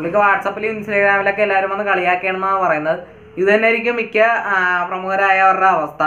പുള്ളിക്ക് വാട്സപ്പിലും ഇൻസ്റ്റാഗ്രാമിലൊക്കെ എല്ലാവരും വന്ന് കളിയാക്കണമെന്നാണ് പറയുന്നത്. ഇത് തന്നെ ആയിരിക്കും മിക്ക പ്രമുഖരായവരുടെ അവസ്ഥ.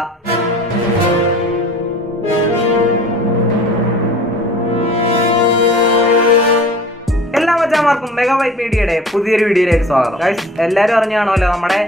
എല്ലാ മച്ചാമാർക്കും മെഗാ വൈറ്റ് മീഡിയയുടെ പുതിയൊരു വീഡിയോയിലേക്ക് സ്വാഗതം. എല്ലാവരും അറിഞ്ഞാണല്ലോ നമ്മുടെ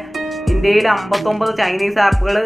ഇന്ത്യയിൽ അമ്പത്തൊമ്പത് ചൈനീസ് ആപ്പുകൾ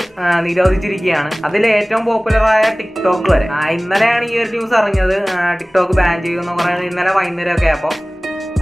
നിരോധിച്ചിരിക്കുകയാണ്. അതിൽ ഏറ്റവും പോപ്പുലറായ ടിക്ടോക്ക് വരെ. ഇന്നലെയാണ് ഈ ഒരു ന്യൂസ് അറിഞ്ഞത്. ടിക്ടോക്ക് ബാൻ ചെയ്യുമെന്ന് പറയുന്നത് ഇന്നലെ വൈകുന്നേരമൊക്കെ ആയപ്പോൾ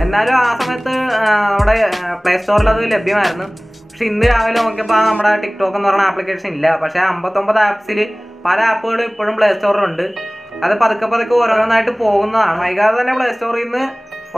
എന്നാലും ആ സമയത്ത് നമ്മുടെ പ്ലേ സ്റ്റോറിൽ അത് ലഭ്യമായിരുന്നു. പക്ഷെ ഇന്ന് രാവിലെ നോക്കിയപ്പോൾ നമ്മുടെ ടിക്ടോക്ക് എന്ന് പറയുന്ന ആപ്ലിക്കേഷൻ ഇല്ല. പക്ഷേ അമ്പത്തൊമ്പത് ആപ്സിൽ പല ആപ്പുകളും ഇപ്പോഴും പ്ലേ സ്റ്റോറിലുണ്ട് അത് പതുക്കെ പതുക്കെ ഓരോന്നായിട്ട് പോകുന്നതാണ്. വൈകാതെ തന്നെ പ്ലേ സ്റ്റോറിൽ നിന്ന്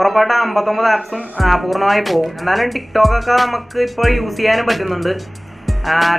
ഉറപ്പായിട്ട് അമ്പത്തൊമ്പത് ആപ്സും പൂർണമായി പോകും. എന്നാലും ടിക്ടോക്ക് ഒക്കെ നമുക്ക് ഇപ്പോൾ യൂസ് ചെയ്യാനും പറ്റുന്നുണ്ട്.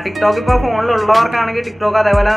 ടിക്ടോക്ക് ഇപ്പോൾ ഫോണിലുള്ളവർക്കാണെങ്കിൽ ടിക്ടോക്ക് അതേപോലെ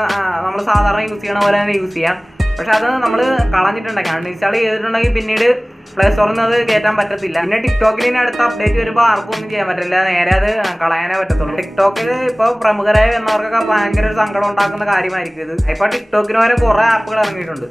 നമ്മൾ സാധാരണ യൂസ് ചെയ്യണ പോലെ തന്നെ യൂസ് ചെയ്യാം. പക്ഷെ അത് നമ്മൾ കളഞ്ഞിട്ടുണ്ടെങ്കിൽ ഇൻസ്റ്റാൾ ചെയ്തിട്ടുണ്ടെങ്കിൽ പിന്നീട് പ്ലേ സ്റ്റോറിൽ നിന്ന് അത് കയറ്റാൻ പറ്റത്തില്ല. പിന്നെ ടിക്ടോക്കിൽ അടുത്ത അപ്ഡേറ്റ് വരുമ്പോൾ ആർക്കും ഒന്നും ചെയ്യാൻ പറ്റില്ല നേരെ അത് കളയാനേ പറ്റത്തുള്ളൂ. ടിക്ടോക്കിൽ ഇപ്പോൾ പ്രമുഖരായ വന്നവർക്കൊക്കെ ഭയങ്കര ഒരു സങ്കടം ഉണ്ടാക്കുന്ന കാര്യമായിരിക്കും ഇത്. ഇപ്പോൾ ടിക്ടോക്കിന് വരെ കുറേ ആപ്പുകൾ ഇറങ്ങിയിട്ടുണ്ട്.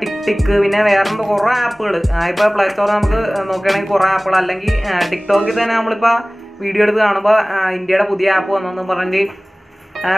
ടിക് ടിക്ക് പിന്നെ വേറെന്തോ കുറേ ആപ്പുകൾ ഇപ്പോൾ പ്ലേ സ്റ്റോറിൽ നമുക്ക് നോക്കുകയാണെങ്കിൽ കുറേ ആപ്പുകൾ. അല്ലെങ്കിൽ ടിക്ടോക്കിൽ തന്നെ നമ്മളിപ്പോൾ വീഡിയോ എടുത്ത് കാണുമ്പോൾ ഇന്ത്യയുടെ പുതിയ ആപ്പ് വന്നെന്ന് പറഞ്ഞ് ആ,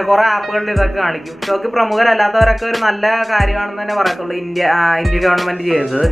കുറേ ആപ്പുകളിൽ ഇതൊക്കെ കാണിക്കും. ഇതൊക്കെ പ്രമുഖരല്ലാത്തവരൊക്കെ ഒരു നല്ല കാര്യമാണെന്ന് തന്നെ പറയത്തുള്ളൂ ഇന്ത്യ ഇന്ത്യ ഗവൺമെന്റ് ചെയ്തത്.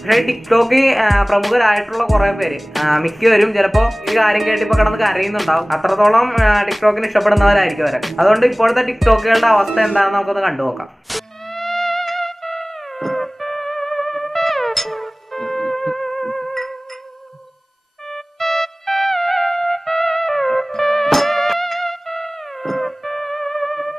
പക്ഷേ ടിക്ടോക്ക് പ്രമുഖരായിട്ടുള്ള കുറേ പേര് മിക്കവരും ചിലപ്പോൾ ഈ കാര്യം കേട്ട് ഇപ്പോൾ കിടന്ന് കരയുന്നുണ്ടാവും. അത്രത്തോളം ടിക്ടോക്കിന് ഇഷ്ടപ്പെടുന്നവരായിരിക്കും അവരൊക്കെ അതുകൊണ്ട് ഇപ്പോഴത്തെ ടിക്ടോക്കുകളുടെ അവസ്ഥ എന്താണെന്ന് നമുക്കൊന്ന് കണ്ടുനോക്കാം.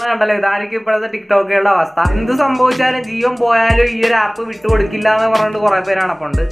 കണ്ടല്ലോ ഇതായിരിക്കും ഇപ്പോഴത്തെ ടിക്ടോക്കുകളുടെ അവസ്ഥ എന്ത് സംഭവിച്ചാലും ജീവൻ പോയാലും ഈ ഒരു ആപ്പ് വിട്ടുകൊടുക്കില്ല എന്ന് പറഞ്ഞിട്ട് കുറെ പേരാണ് അപ്പോൾ ഉണ്ട്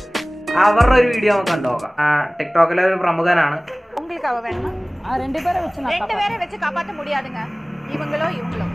അവരുടെ ഒരു വീഡിയോ നമുക്ക് കണ്ടു നോക്കാം ആ, ടിക്ടോക്കിലെ ഒരു പ്രമുഖനാണ് உங்களுக்கு அவ வேணுமா ஆ, ரெண்டு பேரை வச்சு நான் ரெண்டு பேரை வச்சு காப்பாத்த முடியாதுங்க இவங்களோ இவங்களோ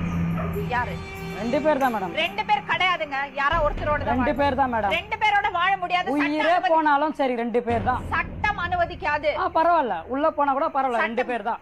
யாரு ரெண்டு பேர் தான் மேடம் ரெண்டு பேர் கிடையாதுங்க யாரோ ஒருத்தரோட தான் ரெண்டு வாழ- பேர் தான் மேடம் ரெண்டு பேரோட வாழ முடியாது சட்டம் உயிரே அனுமதி- போனாலும் சரி ரெண்டு பேர் தான் சட்டம் அனுமதிக்காது ஆ பரவாயில்ல உள்ள போனா கூட பரவாயில்ல ரெண்டு பேர் தான்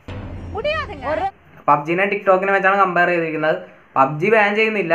முடியாதுங்க ஒரு പബ്ജിനെ ടിക്ടോക്കിനെ വെച്ചാണ് കമ്പയർ ചെയ്തിരിക്കുന്നത്. പബ്ജി ബാൻ ചെയ്യുന്നില്ല.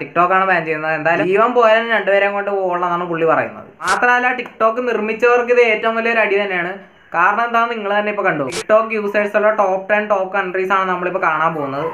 ടിക്ടോക്കാണ് ബാൻ ചെയ്യുന്നത്. എന്തായാലും ജീവൻ പോയാലും രണ്ടുപേരെയും കൊണ്ട് പോകണമെന്നാണ് പുള്ളി പറയുന്നത്. മാത്രമല്ല ടിക്ടോക്ക് നിർമ്മിച്ചവർക്ക് ഇത് ഏറ്റവും വലിയൊരു അടി തന്നെയാണ്. കാരണം എന്താണെന്ന് നിങ്ങൾ തന്നെ ഇപ്പൊ കണ്ടു. ടിക്ടോക്ക് യൂസേഴ്സ് ഉള്ള ടോപ്പ് ടെൻ ടോപ്പ് കൺട്രീസ് ആണ് നമ്മളിപ്പോ കാണാൻ പോകുന്നത്.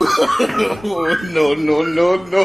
No, no, no, no.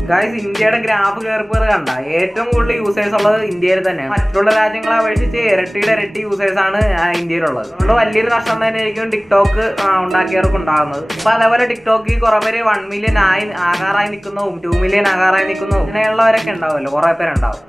Guys ഇന്ത്യയുടെ ഗ്രാഫ് കയറിപ്പത് കണ്ട? ഏറ്റവും കൂടുതൽ യൂസേഴ്സ് ഉള്ളത് ഇന്ത്യയിൽ തന്നെ മറ്റുള്ള രാജ്യങ്ങളെ അപേക്ഷിച്ച് ഇരട്ടിയുടെ ഇരട്ടി യൂസേഴ്സ് ആണ് ഇന്ത്യയിലുള്ളത്. അതുകൊണ്ട് വലിയൊരു നഷ്ടം തന്നെയായിരിക്കും ടിക്ടോക്ക് ഉണ്ടാക്കിയവർക്ക് ഉണ്ടാകുന്നത് അപ്പൊ അതേപോലെ ടിക്ടോക്ക് കുറെ പേര് വൺ മില്യൺ ആയി ആകാറായി നിൽക്കുന്നതും ടു മില്യൺ ആകാറായി നിൽക്കുന്നതും അങ്ങനെയുള്ളവരൊക്കെ ഉണ്ടാവുമല്ലോ കുറെ പേരുണ്ടാവും.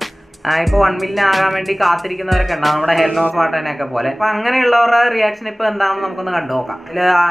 ഇപ്പൊ വൺ മില്യൺ ആകാൻ വേണ്ടി കാത്തിരിക്കുന്നവരൊക്കെ ഉണ്ടാവും നമ്മുടെ ഹെൽനോ പാട്ടനൊക്കെ പോലെ. അപ്പൊ അങ്ങനെയുള്ളവരുടെ റിയാക്ഷൻ ഇപ്പൊ എന്താണെന്ന് നമുക്കൊന്ന് കണ്ടു നോക്കാം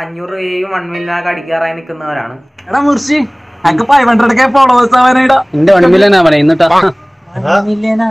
അഞ്ഞൂറ് രൂപയും വൺ മില്യൺ ആകെ അടിക്കാറായി നിൽക്കുന്നവരാണ്. എടാ മുർഷി എനിക്ക് ഫൈവ് ഹൺഡ്രഡ് കെ ഫോളോവേഴ്സ് ആവാനായിടാ. എന്റെ വൺമില്യനാ പറയാ എന്നിട്ടാ മില്യനാ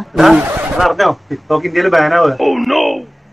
അറിഞ്ഞോ ടിക്ടോക്ക് ഇന്ത്യയിൽ ബാനാവുക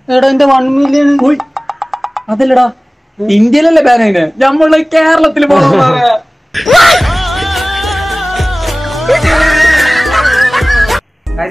എടാ എന്റെ വൺ മില്യൺ അതല്ലടാ. ഇന്ത്യയിലല്ലേ ബാൻ അതിന് നമ്മൾ കേരളത്തിൽ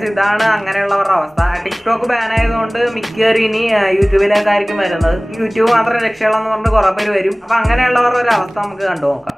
ഇതാണ് അങ്ങനെയുള്ളവരുടെ അവസ്ഥ. ടിക്ടോക്ക് ബാൻ ആയതുകൊണ്ട് മിക്കവരും ഇനി യൂട്യൂബിലേക്കായിരിക്കും വരുന്നത്. യൂട്യൂബ് മാത്രം രക്ഷകളെന്ന് പറഞ്ഞിട്ട് കുറെ പേര് വരും. അപ്പൊ അങ്ങനെയുള്ളവരുടെ ഒരു അവസ്ഥ നമുക്ക് കണ്ടു നോക്കാം.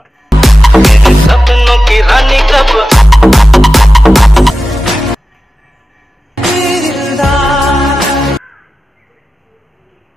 मेरे सपनों की रानी कब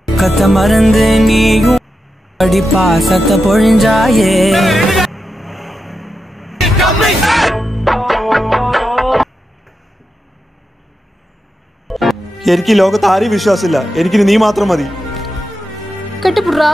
കഥ മറന്ന് നീയും അടിപ്പാസത്തെ പൊഴിഞ്ചായേ എനിക്ക് ലോകത്ത് ആരെയും വിശ്വാസമില്ല. എനിക്കിനി നീ മാത്രം മതി. കെട്ടിപ്പുട്രാ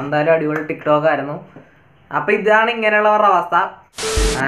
എന്തായാലും അടിപൊളി ടിക്ടോക്ക് ആയിരുന്നു. അപ്പൊ ഇതാണ് ഇങ്ങനെയുള്ളവരുടെ അവസ്ഥ.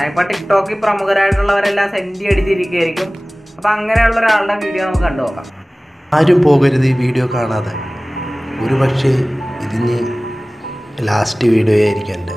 ഇപ്പൊ ടിക്ടോക്കിൽ പ്രമുഖരായിട്ടുള്ളവരെല്ലാം സെന്റി അടിച്ചിരിക്കുകയായിരിക്കും അപ്പൊ അങ്ങനെയുള്ള ഒരാളുടെ വീഡിയോ നമുക്ക് കണ്ടു നോക്കാം. ആരും പോകരുത് ഈ വീഡിയോ കാണാതെ. ഒരു പക്ഷേ ഇതിന് ലാസ്റ്റ് വീഡിയോ ആയിരിക്കും എന്റെ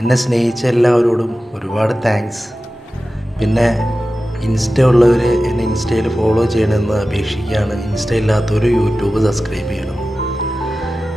എന്നെ സ്നേഹിച്ച എല്ലാവരോടും ഒരുപാട് താങ്ക്സ് പിന്നെ ഇൻസ്റ്റ ഉള്ളവർ എന്നെ ഇൻസ്റ്റയിൽ ഫോളോ ചെയ്യണമെന്ന് അപേക്ഷിക്കുകയാണ്. ഇൻസ്റ്റ ഇല്ലാത്തവർ യൂട്യൂബ് സബ്സ്ക്രൈബ് ചെയ്യണം.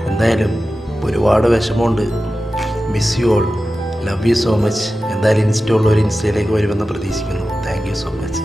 എന്തായാലും ഒരുപാട് വിഷമമുണ്ട്. Miss you all love you so much എന്താ എന്തായാലും ഇൻസ്റ്റ ഒരു ഇൻസ്റ്റയിലേക്ക് വരുമെന്ന് പ്രതീക്ഷിക്കുന്നു. താങ്ക് യു സോ മച്ച്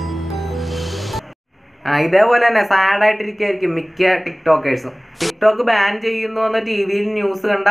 ആ, ഇതേപോലെ തന്നെ സാഡ് ആയിട്ടിരിക്കുകയായിരിക്കും മിക്ക ടിക്ടോക്കേഴ്സും ടിക്ടോക്ക് ബാൻ ചെയ്യുന്നു എന്ന് ടി വിയിൽ ന്യൂസ് കണ്ട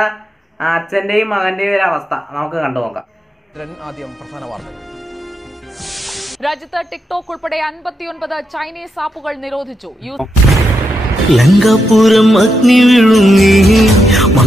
അച്ഛന്റെയും മകന്റെയും ഒരു അവസ്ഥ. നമുക്ക് കണ്ടു നോക്കാം. രാജ്യത്ത് ടിക്ടോക്ക് ഉൾപ്പെടെ അൻപത്തിയൊൻപത് ചൈനീസ് ആപ്പുകൾ നിരോധിച്ചു. യൂസ് ലങ്കാപുരം അഗ്നി വിഴുങ്ങി.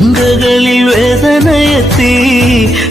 മങ്കകളിൽ വേദനയെത്തി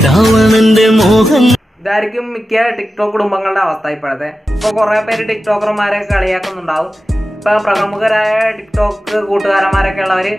രാവണന്റെ മോഹം ഇതായിരിക്കും മിക്ക ടിക്ടോക്ക് കുടുംബങ്ങളുടെ അവസ്ഥ ഇപ്പോഴത്തെ. ഇപ്പൊ കുറെ പേര് ടിക്ടോക്കർമാരെ കളിയാക്കുന്നുണ്ടാവും. ഇപ്പൊ പ്രമുഖരായ ടിക്ടോക്ക് കൂട്ടുകാരന്മാരൊക്കെ ഉള്ളവര്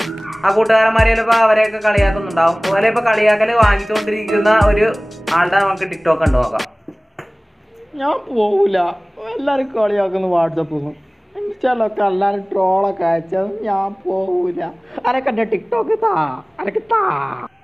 ആ കൂട്ടുകാരന്മാരെ ചിലപ്പോ അവരെയൊക്കെ കളിയാക്കുന്നുണ്ടാവും. അതുപോലെ ഇപ്പൊ കളിയാക്കൽ വാങ്ങിച്ചുകൊണ്ടിരിക്കുന്ന ഒരു ആളുടെ നമുക്ക് ടിക്ടോക്ക് കണ്ടു നോക്കാം. ഞാൻ പോവില്ല എല്ലാരും കളിയാക്കുന്നു വാട്സപ്പ് ഇൻസ്റ്റയിലൊക്കെ എല്ലാരും ട്രോളൊക്കെ അയച്ചത് ഞാൻ പോവില്ല അനക്ക് എന്റെ ടിക്ടോക്ക് താ അനക്ക് താ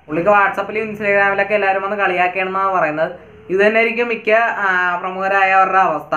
പുള്ളിക്ക് വാട്സപ്പിലും ഇൻസ്റ്റാഗ്രാമിലൊക്കെ എല്ലാവരും വന്ന് കളിയാക്കുകയാണെന്നാണ് പറയുന്നത് ഇത് തന്നെയായിരിക്കും മിക്ക ആ, പ്രമുഖരായവരുടെ അവസ്ഥ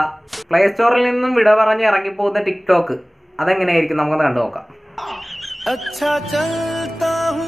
പ്ലേ സ്റ്റോറിൽ നിന്നും വിട പറഞ്ഞ് ഇറങ്ങിപ്പോകുന്ന ടിക്ടോക്ക് അതെങ്ങനെയായിരിക്കും നമുക്കൊന്ന് കണ്ടു നോക്കാം अच्छा चलता हूँ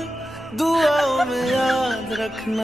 दुआओं में याद रखना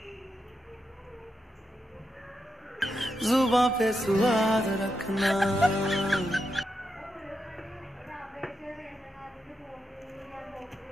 जुबा पे सुहाग रखना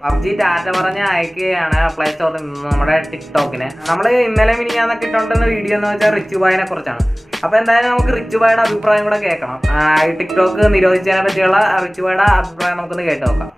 പബ്ജി ടാറ്റ പറഞ്ഞ് അയക്കുകയാണ് പ്ലേ സ്റ്റോറിൽ നിന്ന് നമ്മുടെ ടിക്ടോക്കിന് നമ്മൾ ഇന്നലെ മിനിഞ്ഞാന്നൊക്കെ ഇട്ടുണ്ടെന്ന വീഡിയോ എന്ന് വെച്ചാൽ റിച്ച് ബായിനെ കുറിച്ചാണ്. അപ്പോൾ എന്തായാലും നമുക്ക് റിച്ച് ബായുടെ അഭിപ്രായം കൂടെ കേൾക്കണം. ഈ ടിക്ടോക്ക് നിരോധിച്ചതിനെ പറ്റിയുള്ള റിച്ച് ബായുടെ അഭിപ്രായം നമുക്കൊന്ന് കേട്ട് നോക്കാം.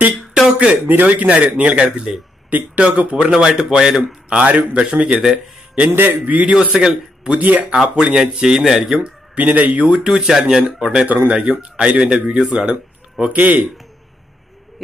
ടിക്ടോക്ക് നിരോധിക്കുന്ന ആര് നിങ്ങൾക്കറിയത്തില്ലേ ടിക്ടോക്ക് പൂർണമായിട്ട് പോയാലും ആരും വിഷമിക്കരുത്. എന്റെ വീഡിയോസുകൾ പുതിയ ആപ്പുകൾ ഞാൻ ചെയ്യുന്നതായിരിക്കും. പിന്നെ എന്റെ യൂട്യൂബ് ചാനൽ ഞാൻ ഉടനെ തുടങ്ങുന്നതായിരിക്കും. അതിലും എന്റെ വീഡിയോസ് കാണും. ഓക്കേ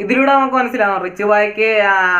ഇതിലൂടെ നമുക്ക് മനസ്സിലാവും. റിച്ച് ബോയ്ക്ക്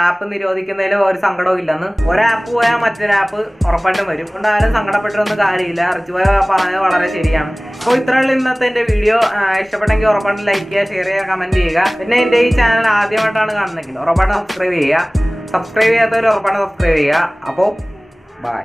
ആപ്പ് നിരോധിക്കുന്നതിൽ ഒരു സങ്കടവും ഇല്ലെന്ന്. ഒരാപ്പ് പോയാൽ മറ്റൊരു ആപ്പ് ഉറപ്പായിട്ടും വരും. അതുകൊണ്ട് ആരും സങ്കടപ്പെട്ടൊന്നും കാര്യമില്ല. റിച്ച് ബോയ് പറഞ്ഞത് വളരെ ശരിയാണ്. അപ്പോൾ ഇത്രയുള്ള ഇന്നത്തെ എന്റെ വീഡിയോ ഇഷ്ടപ്പെട്ടെങ്കിൽ ഉറപ്പായിട്ടും ലൈക്ക് ചെയ്യുക ഷെയർ ചെയ്യുക കമന്റ് ചെയ്യുക. പിന്നെ എന്റെ ഈ ചാനൽ ആദ്യമായിട്ടാണ് കാണുന്നതെങ്കിൽ ഉറപ്പായിട്ടും സബ്സ്ക്രൈബ് ചെയ്യുക. സബ്സ്ക്രൈബ് ചെയ്യാത്തവർ ഉറപ്പായിട്ടും സബ്സ്ക്രൈബ് ചെയ്യുക. അപ്പോൾ ബൈ